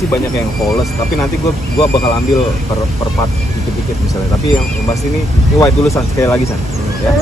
sih banyak yang flawless tapi nanti gue gua bakal ambil per, per part dikit-dikit misalnya. Tapi yang, yang pasti ini ini white dulu san. Sekali lagi san. Ya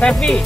Tevi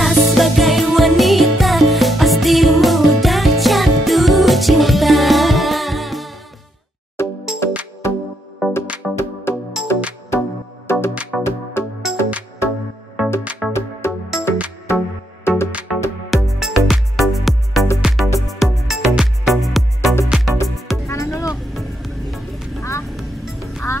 ah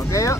oke yuk.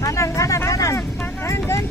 Kanan kanan kanan. Kanan kan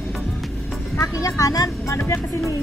kakinya kanan madepnya ke sini.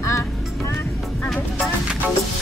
Ah. Ah. Ah.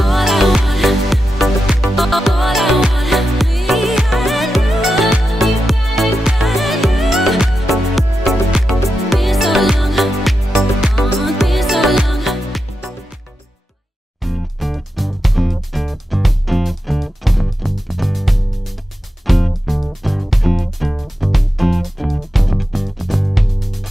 All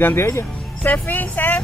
diganti aja. Sevi, Sev.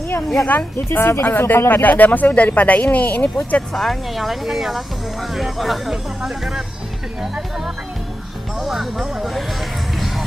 Iya Iya kan? itu sih Eh, jadi color daripada, gitu. ada maksudnya daripada ini, ini pucat soalnya, yang lainnya kan nyala semua.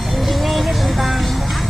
intinya ini tentang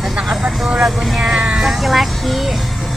Tentang apa tuh lagunya? laki-laki.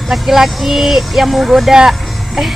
Laki-laki yang menggoda eh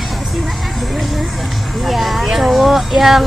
iya Yang- cowok yang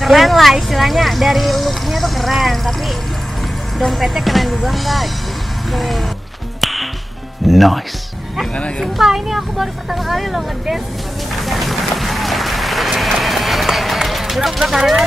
keren lah istilahnya. Dari looknya tuh keren tapi dompetnya keren juga enggak gitu Nice. eh, sumpah ini aku baru pertama kali lo ngedance. Di sini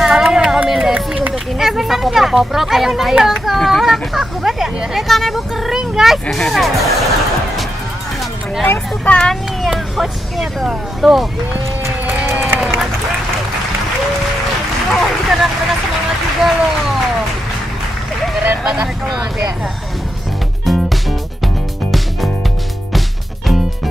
Tolong rekomendasi untuk ini Eh, bisa kopro-kopro kayak kayak aku kaku banget ya. Ini karena ibu kering guys beneran thanks to Kak Ani yang coachnya tuh. Tuh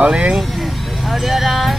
paling Audio dan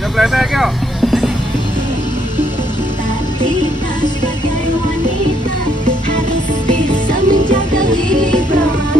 ya playback yuk Kita sebagai wanita harus bisa menjaga libido.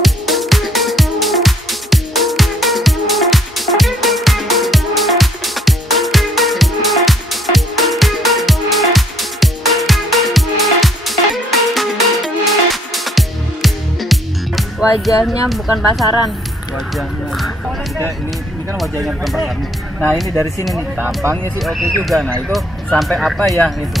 Wajahnya bukan pasaran. wajahnya maksudnya ini ini kan wajahnya bukan pasaran nah ini dari sini nih tampangnya sih oke juga nah itu sampai apa ya itu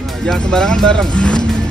Nah, jangan sembarangan bareng.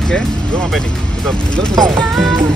Oke? Gue ngapain nih? Tutup. Lu tutup.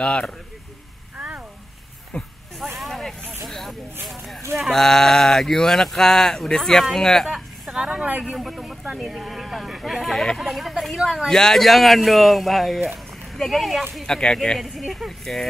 Dar Bah, gimana kak? Udah siap nggak? Sekarang lagi umpet-umpetan nih di. Udah Oke. saya sedang itu terhilang lagi. Ya jangan dong, bahaya. Jagain ya. Oke oke. Jagain di sini. Oke.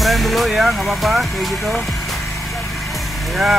frame dulu ya, nggak apa-apa kayak gitu. Ya.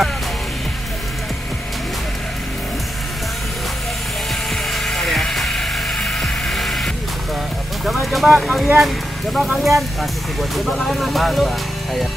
ya. Coba coba kalian coba kalian. Buat coba kalian masuk dulu kayak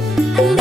And